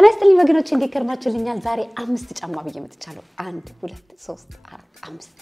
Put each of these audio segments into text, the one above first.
ጤና ይስጥልኝ ወገኖች፣ እንዴት ከርማችሁልኛል? ዛሬ አምስት ጫማ ብዬ መጥቻለሁ። አንድ ሁለት ሶስት አራት አምስት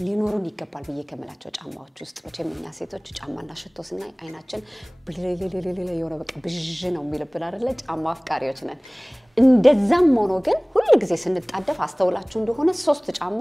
ሊኖሩን ይገባል ብዬ ከምላቸው ጫማዎች ውስጥ መቼም እኛ ሴቶች ጫማና ሽቶ ስናይ አይናችን ብልልልልል የሆነ በቃ ብዥ ነው የሚልብን አይደለ? ጫማ አፍቃሪዎች ነን። እንደዛም ሆኖ ግን ሁል ጊዜ ስንጣደፍ አስተውላችሁ እንደሆነ ሶስት ጫማ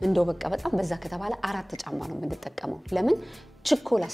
እንደው በቃ በጣም በዛ ከተባለ አራት ጫማ ነው የምንጠቀመው። ለምን ችኮላ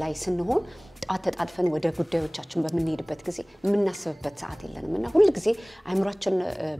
ላይ ስንሆን ጠዋት ተጣድፈን ወደ ጉዳዮቻችን በምንሄድበት ጊዜ የምናስብበት ሰዓት የለንም እና ሁል ጊዜ አይምሯችን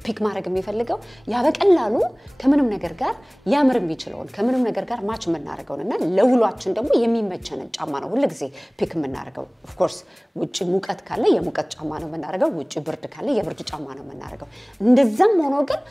pick ማድረግ የሚፈልገው ያ በቀላሉ ከምንም ነገር ጋር ሊያምር የሚችለውን ከምንም ነገር ጋር match የምናደርገውን እና ለውሏችን ደግሞ የሚመቸንን ጫማ ነው ሁል ጊዜ pick የምናደርገው። of course ውጭ ሙቀት ካለ የሙቀት ጫማ ነው የምናደርገው፣ ውጭ ብርድ ካለ የብርድ ጫማ ነው የምናደርገው። እንደዛም ሆኖ ግን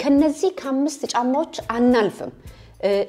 ከነዚህ ከአምስት ጫማዎች አናልፍም።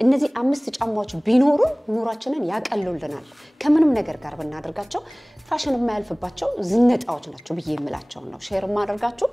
እነዚህ አምስት ጫማዎች ቢኖሩ ኑሯችንን ያቀሉልናል። ከምንም ነገር ጋር ብናደርጋቸው ፋሽን የማያልፍባቸው ዝነጣዎች ናቸው ብዬ የምላቸውን ነው share የማደርጋችሁ።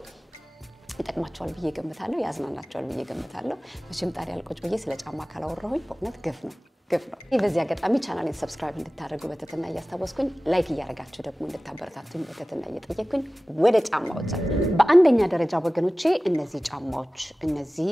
ይጠቅማችኋል ብዬ ገምታለሁ፣ ያዝናናችኋል ብዬ ገምታለሁ። መቼም ታዲያ አልቆጭ ብዬ ስለ ጫማ ካላወራሁኝ በእውነት ግፍ ነው ግፍ ነው። በዚህ አጋጣሚ ቻናሌን subscribe እንድታደርጉ በትህትና እያስታወስኩኝ like እያደረጋችሁ ደግሞ እንድታበረታቱኝ በትህትና እየጠየቅኩኝ ወደ ጫማዎች በአንደኛ ደረጃ ወገኖቼ እነዚህ ጫማዎች እነዚህ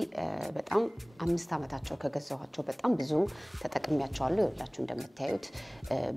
በጣም አምስት ዓመታቸው ከገዛኋቸው በጣም ብዙ ተጠቅሚያቸዋለሁ። ይኸውላችሁ እንደምታዩት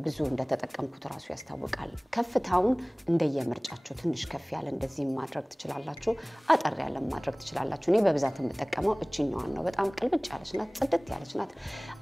ብዙ እንደተጠቀምኩት እራሱ ያስታውቃል። ከፍታውን እንደየምርጫችሁ ትንሽ ከፍ ያለ እንደዚህ ማድረግ ትችላላችሁ፣ አጠር ያለ ማድረግ ትችላላችሁ። እኔ በብዛት የምጠቀመው እችኛዋን ነው። በጣም ቅልብጭ ያለች ናት፣ ጽድት ያለች ናት።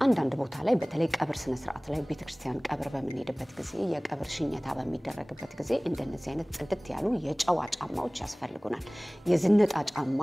አንዳንድ ቦታ ላይ በተለይ ቀብር ስነስርዓት ላይ ቤተክርስቲያን ቀብር በምንሄድበት ጊዜ የቀብር ሽኘታ በሚደረግበት ጊዜ እንደነዚህ አይነት ጽድት ያሉ የጨዋ ጫማዎች ያስፈልጉናል። የዝነጣ ጫማ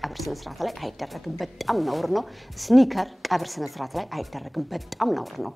ቀብር ስነስርዓት ላይ አይደረግም፣ በጣም ነውር ነው። sneaker ቀብር ስነስርዓት ላይ አይደረግም፣ በጣም ነውር ነው።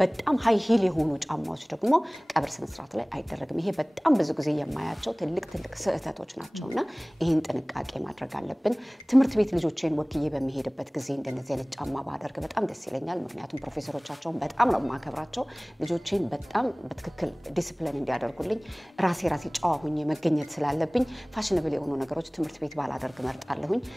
በጣም high heel የሆኑ ጫማዎች ደግሞ ቀብር ስነስርዓት ላይ አይደረግም። ይሄ በጣም ብዙ ጊዜ የማያቸው ትልቅ ትልቅ ስህተቶች ናቸው እና ይህን ጥንቃቄ ማድረግ አለብን። ትምህርት ቤት ልጆቼን ወክዬ በሚሄድበት ጊዜ እንደነዚህ አይነት ጫማ ባደርግ በጣም ደስ ይለኛል። ምክንያቱም ፕሮፌሰሮቻቸውን በጣም ነው የማከብራቸው። ልጆቼን በጣም በትክክል ዲስፕሊን እንዲያደርጉልኝ ራሴ ራሴ ጨዋ ሁኜ መገኘት ስላለብኝ fashionable የሆኑ ነገሮች ትምህርት ቤት ባላደርግ መርጣለሁኝ።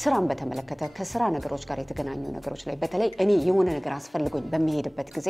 ስራን በተመለከተ ከስራ ነገሮች ጋር የተገናኙ ነገሮች ላይ በተለይ እኔ የሆነ ነገር አስፈልጎኝ በሚሄድበት ጊዜ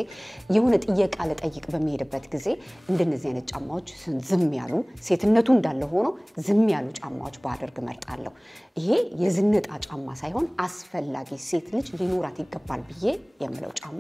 የሆነ ጥያቄ ልጠይቅ በሚሄድበት ጊዜ እንደነዚህ አይነት ጫማዎች ዝም ያሉ ሴትነቱ እንዳለ ሆኖ ዝም ያሉ ጫማዎች ባደርግ መርጣለሁ። ይሄ የዝነጣ ጫማ ሳይሆን አስፈላጊ ሴት ልጅ ሊኖራት ይገባል ብዬ የምለው ጫማ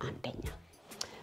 አንደኛ።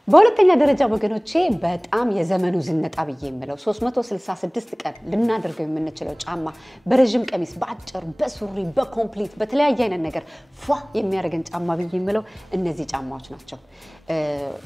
በሁለተኛ ደረጃ ወገኖቼ በጣም የዘመኑ ዝነጣ ብዬ የምለው 366 ቀን ልናደርገው የምንችለው ጫማ በረዥም ቀሚስ፣ በአጭር፣ በሱሪ፣ በ complete በተለያየ አይነት ነገር ፏ የሚያደርገን ጫማ ብዬ የምለው እነዚህ ጫማዎች ናቸው።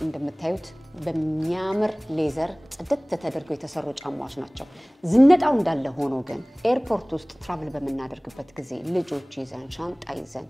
እንደምታዩት በሚያምር leather ጽድት ተደርገው የተሰሩ ጫማዎች ናቸው። ዝነጣው እንዳለ ሆኖ ግን airport ውስጥ travel በምናደርግበት ጊዜ ልጆች ይዘን ሻንጣ ይዘን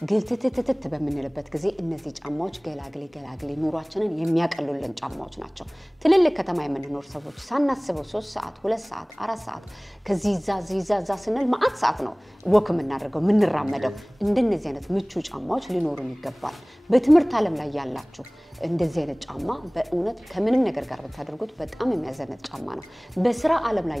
ግልትትትት በምንልበት ጊዜ እነዚህ ጫማዎች ገላግሌ ገላግሌ ኑሯችንን የሚያቀሉልን ጫማዎች ናቸው። ትልልቅ ከተማ የምንኖር ሰዎች ሳናስበው ሶስት ሰዓት፣ ሁለት ሰዓት፣ አራት ሰዓት ከዚህ ዛ ዛ ዛ ስንል ማአት ሰዓት ነው ወክ የምናደርገው የምንራመደው። እንደነዚህ አይነት ምቹ ጫማዎች ሊኖሩን ይገባል። በትምህርት ዓለም ላይ ያላችሁ እንደዚህ አይነት ጫማ በእውነት ከምንም ነገር ጋር ብታደርጉት በጣም የሚያዘነጥ ጫማ ነው። በስራ ዓለም ላይ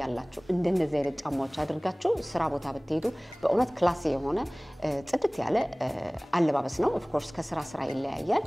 ያላችሁ እንደነዚህ አይነት ጫማዎች አድርጋችሁ ስራ ቦታ ብትሄዱ በእውነት class የሆነ ጽድት ያለ አለባበስ ነው። of course ከስራ ስራ ይለያያል።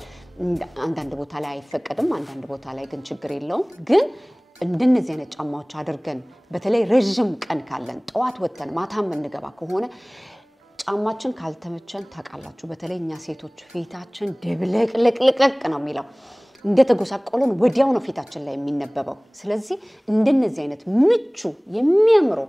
አንዳንድ ቦታ ላይ አይፈቀድም፣ አንዳንድ ቦታ ላይ ግን ችግር የለውም ግን እንደነዚህ አይነት ጫማዎች አድርገን በተለይ ረዥም ቀን ካለን ጠዋት ወጥተን ማታ የምንገባ ከሆነ ጫማችን ካልተመቸን ታውቃላችሁ፣ በተለይ እኛ ሴቶች ፊታችን ድብልቅልቅልቅ ነው የሚለው እንደተጎሳቆለን ወዲያው ነው ፊታችን ላይ የሚነበበው። ስለዚህ እንደነዚህ አይነት ምቹ የሚያምሩ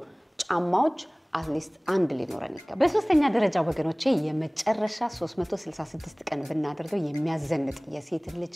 ጫማዎች at least አንድ ሊኖረን ይገባል። በሶስተኛ ደረጃ ወገኖቼ የመጨረሻ 366 ቀን ብናደርገው የሚያዘንጥ የሴት ልጅ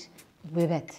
ውበት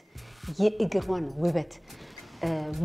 የእግሯን ውበት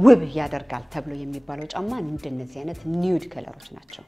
ውብ ያደርጋል ተብሎ የሚባለው ጫማ እንደነዚህ አይነት nude color ኦች ናቸው።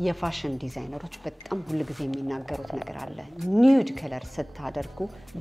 የፋሽን ዲዛይነሮች በጣም ሁል ጊዜ የሚናገሩት ነገር አለ። nude color ስታደርጉ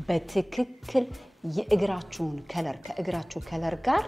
በትክክል የእግራችሁን color ከእግራችሁ color ጋር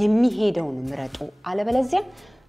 የሚሄደውን ምረጡ፣ አለበለዚያ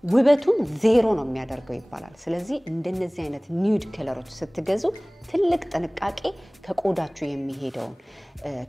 ውበቱን ዜሮ ነው የሚያደርገው ይባላል። ስለዚህ እንደነዚህ አይነት nude color ኦች ስትገዙ ትልቅ ጥንቃቄ ከቆዳችሁ የሚሄደውን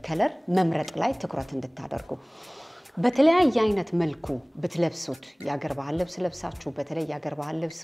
color መምረጥ ላይ ትኩረት እንድታደርጉ በተለያየ አይነት መልኩ ብትለብሱት የአገር ባህል ልብስ ለብሳችሁ በተለይ የአገር ባህል ልብሱ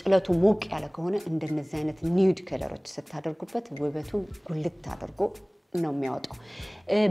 ጥለቱ ሞቅ ያለ ከሆነ እንደነዚህ አይነት nude color ኦች ስታደርጉበት ውበቱን ጉልት አድርጎ ነው የሚያወጣው።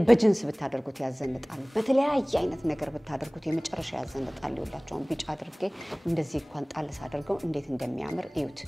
በጅንስ ብታደርጉት ያዘንጣል። በተለያየ አይነት ነገር ብታደርጉት የመጨረሻ ያዘንጣል። ይኸውላችሁ ቢጫ አድርጌ እንደዚህ እንኳን ጣል ሳደርገው እንዴት እንደሚያምር እዩት።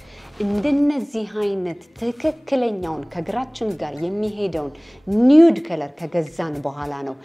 እንደነዚህ አይነት ትክክለኛውን ከእግራችን ጋር የሚሄደውን nude color ከገዛን በኋላ ነው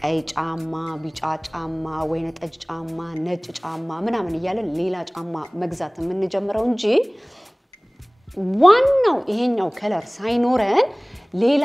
ቀይ ጫማ፣ ቢጫ ጫማ፣ ወይነ ጠጅ ጫማ፣ ነጭ ጫማ ምናምን እያለን ሌላ ጫማ መግዛት የምንጀምረው እንጂ ዋናው ይሄኛው color ሳይኖረን ሌላ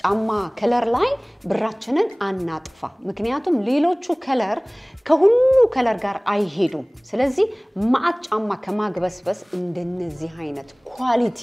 ጫማ color ላይ ብራችንን አናጥፋ። ምክንያቱም ሌሎቹ color ከሁሉ color ጋር አይሄዱም። ስለዚህ መዓት ጫማ ከማግበስበስ እንደነዚህ አይነት quality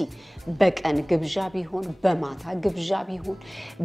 በቀን ግብዣ ቢሆን በማታ ግብዣ ቢሆን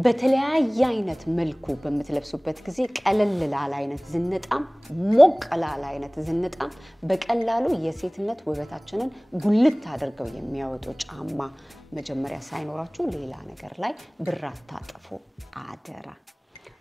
በተለያየ አይነት መልኩ በምትለብሱበት ጊዜ ቀለል ላለ አይነት ዝንጣም ሞቅ ላለ አይነት ዝንጣም በቀላሉ የሴትነት ውበታችንን ጉልት አድርገው የሚያወጡ ጫማ መጀመሪያ ሳይኖራችሁ ሌላ ነገር ላይ ብር አታጥፉ አደራ።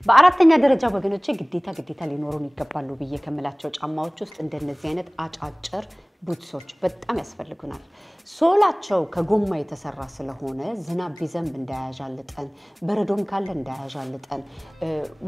በአራተኛ ደረጃ ወገኖቼ ግዴታ ግዴታ ሊኖሩን ይገባሉ ብዬ ከምላቸው ጫማዎች ውስጥ እንደነዚህ አይነት አጫጭር ቡትሶች በጣም ያስፈልጉናል። ሶላቸው ከጎማ የተሰራ ስለሆነ ዝናብ ቢዘንብ እንዳያዣልጠን፣ በረዶም ካለ እንዳያዣልጠን፣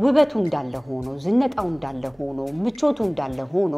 ውበቱ እንዳለ ሆኖ ዝነጣው እንዳለ ሆኖ ምቾቱ እንዳለ ሆኖ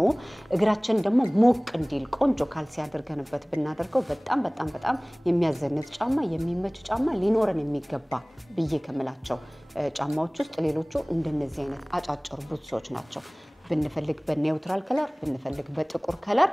እግራችን ደግሞ ሞቅ እንዲል ቆንጆ ካልሲ አድርገንበት ብናደርገው በጣም በጣም በጣም የሚያዘንጥ ጫማ የሚመች ጫማ ሊኖረን የሚገባ ብዬ ከምላቸው ጫማዎች ውስጥ ሌሎቹ እንደነዚህ አይነት አጫጭር boots ኦች ናቸው። ብንፈልግ በ neutral color ብንፈልግ በጥቁር color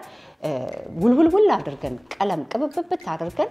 ውልውልውል አድርገን ቀለም ቅብብብት አድርገን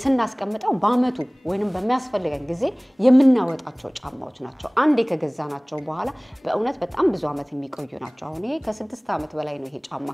ስናስቀምጠው በአመቱ ወይንም በሚያስፈልገን ጊዜ የምናወጣቸው ጫማዎች ናቸው። አንዴ ከገዛናቸው በኋላ በእውነት በጣም ብዙ አመት የሚቆዩ ናቸው። አሁን ይሄ ከስድስት ዓመት በላይ ነው። ይሄ ጫማ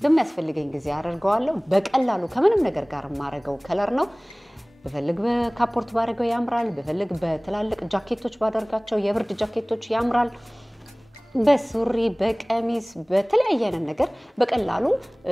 በሚያስፈልገኝ ጊዜ አደርገዋለሁ። በቀላሉ ከምንም ነገር ጋር የማደርገው ከለር ነው። ብፈልግ በካፖርት ባደርገው ያምራል። ብፈልግ በትላልቅ ጃኬቶች ባደርጋቸው የብርድ ጃኬቶች ያምራል። በሱሪ በቀሚስ በተለያየ አይነት ነገር በቀላሉ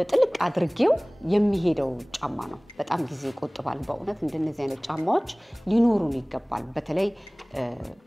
ጥልቅ አድርጌው የሚሄደው ጫማ ነው። በጣም ጊዜ ይቆጥባል። በእውነት እንደነዚህ አይነት ጫማዎች ሊኖሩን ይገባል። በተለይ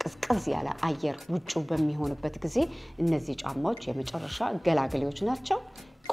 ቅዝቅዝ ያለ አየር ውጭ በሚሆንበት ጊዜ እነዚህ ጫማዎች የመጨረሻ ገላገሌዎች ናቸው።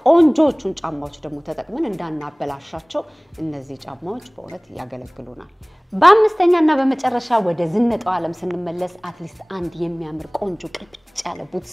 ቆንጆቹን ጫማዎች ደግሞ ተጠቅመን እንዳናበላሻቸው እነዚህ ጫማዎች በእውነት ያገለግሉናል። በአምስተኛ እና በመጨረሻ ወደ ዝነጣው ዓለም ስንመለስ at least አንድ የሚያምር ቆንጆ ቅልብጭ ያለ boots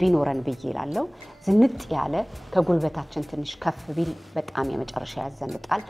ቢኖረን ብዬ እላለሁ። ዝንጥ ያለ ከጉልበታችን ትንሽ ከፍ ቢል በጣም የመጨረሻ ያዘንጣል።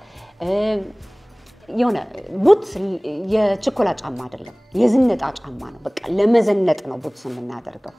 የሆነ boots የችኮላ ጫማ አይደለም፣ የዝነጣ ጫማ ነው። በቃ ለመዘነጥ ነው boots የምናደርገው።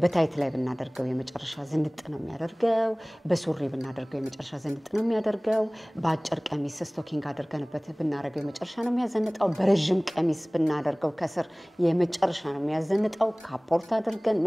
በ tight ላይ ብናደርገው የመጨረሻ ዝንጥ ነው የሚያደርገው። በሱሪ ብናደርገው የመጨረሻ ዝንጥ ነው የሚያደርገው። በአጭር ቀሚስ stocking አድርገንበት ብናደርገው የመጨረሻ ነው የሚያዘንጠው። በረዥም ቀሚስ ብናደርገው ከስር የመጨረሻ ነው የሚያዘንጠው። ካፖርት አድርገን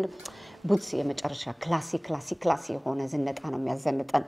boots የመጨረሻ classy classy classy የሆነ ዝነጣ ነው የሚያዘንጠን።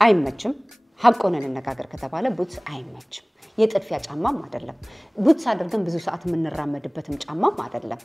አይመችም። ሀቆን እንነጋገር ከተባለ boots አይመችም። የጥድፊያ ጫማም አይደለም። boots አድርገን ብዙ ሰዓት የምንራመድበትም ጫማም አይደለም።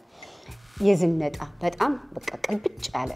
የዝነጣ በጣም በቃ ቅልብጭ ያለ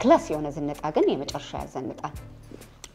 class የሆነ ዝነጣ ግን የመጨረሻ ያዘንጣል።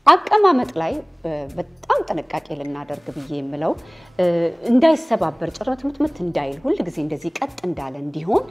አቀማመጥ ላይ በጣም ጥንቃቄ ልናደርግ ብዬ የምለው እንዳይሰባበር ጭረት ምትምት እንዳይል ሁል ጊዜ እንደዚህ ቀጥ እንዳለ እንዲሆን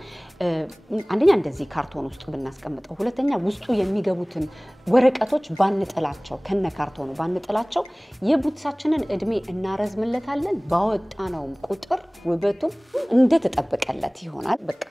አንደኛ እንደዚህ ካርቶን ውስጥ ብናስቀምጠው፣ ሁለተኛ ውስጡ የሚገቡትን ወረቀቶች ባንጥላቸው፣ ከነ ካርቶኑ ባንጥላቸው የቡትሳችንን እድሜ እናረዝምለታለን። ባወጣነውም ቁጥር ውበቱም እንደተጠበቀለት ይሆናል። በቃ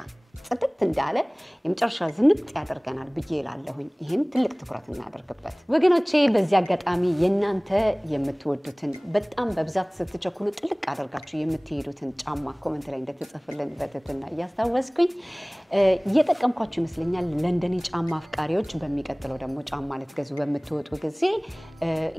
ጽድት እንዳለ የመጨረሻ ዝንጥ ያደርገናል ብዬ እላለሁኝ። ይህን ትልቅ ትኩረት እናደርግበት ወገኖቼ። በዚህ አጋጣሚ የእናንተ የምትወዱትን በጣም በብዛት ስትቸኩሉ ጥልቅ አድርጋችሁ የምትሄዱትን ጫማ comment ላይ እንድትጽፉልን በትህትና እያስታወስኩኝ እየጠቀምኳችሁ ይመስለኛል። ለእንደኔ ጫማ አፍቃሪዎች በሚቀጥለው ደግሞ ጫማ ልትገዙ በምትወጡ ጊዜ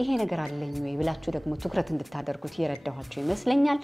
ይሄ ነገር አለኝ ወይ ብላችሁ ደግሞ ትኩረት እንድታደርጉት እየረዳኋችሁ ይመስለኛል።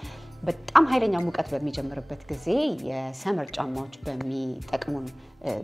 በጣም ኃይለኛ ሙቀት በሚጀምርበት ጊዜ የ summer ጫማዎች በሚጠቅሙን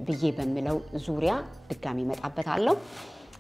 ብዬ በሚለው ዙሪያ ድጋሚ እመጣበታለሁ።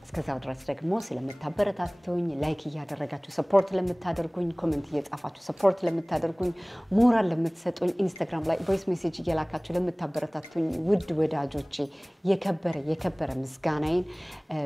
እስከዛው ድረስ ደግሞ ስለምታበረታቱኝ like እያደረጋችሁ support ለምታደርጉኝ comment እየጻፋችሁ support ለምታደርጉኝ ሞራል ለምትሰጡኝ ኢንስታግራም ላይ voice message እየላካችሁ ለምታበረታቱኝ ውድ ወዳጆቼ የከበረ የከበረ ምስጋናዬን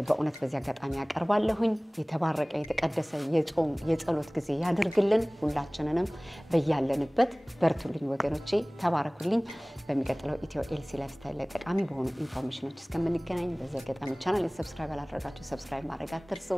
በእውነት በዚህ አጋጣሚ ያቀርባለሁኝ። የተባረቀ የተቀደሰ የጾም የጸሎት ጊዜ ያደርግልን። ሁላችንንም በያለንበት በርቱልኝ ወገኖቼ፣ ተባረኩልኝ። በሚቀጥለው ኢትዮ ኤልሲ lifestyle ላይ ጠቃሚ በሆኑ information ኦች እስከምንገናኝ በዚህ አጋጣሚ channel subscribe አላደረጋችሁ subscribe ማድረግ አትርሱ።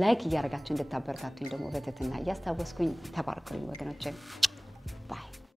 like እያደረጋችሁ እንድታበረታቱኝ ደግሞ በትህትና እያስታወስኩኝ ተባረኩልኝ ወገኖችን ባይ